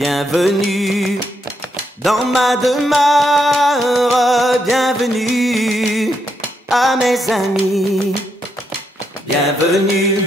Bienvenue dans ma demeure, bienvenue à mes amis. Bienvenue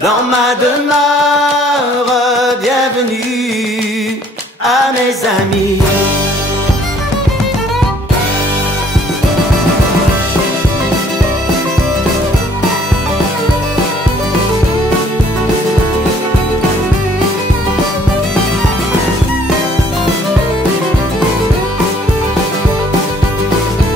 dans ma demeure, bienvenue à mes amis.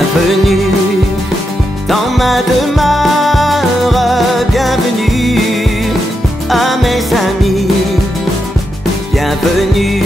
Bienvenue dans ma demeure, bienvenue à mes amis, bienvenue,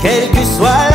quel que soit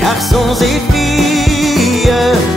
Garçons et filles,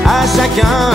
à chacun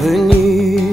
Bienvenue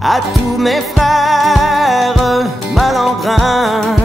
à tous mes frères malandrins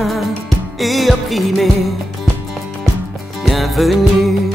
et opprimés. Bienvenue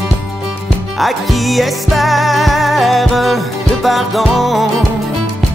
à qui espère le pardon,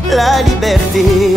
la liberté.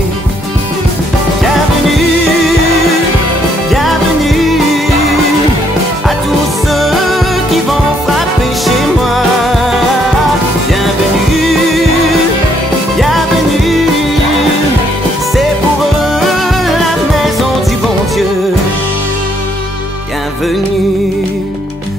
Bienvenue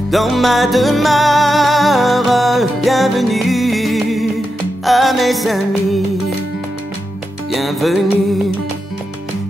dans ma demeure, bienvenue à mes amis, bienvenue,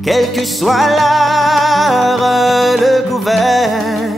quelle que soit l'heure, le couvert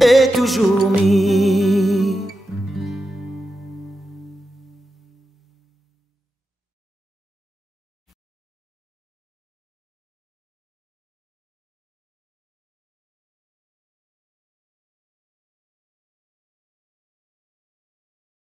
est toujours mis.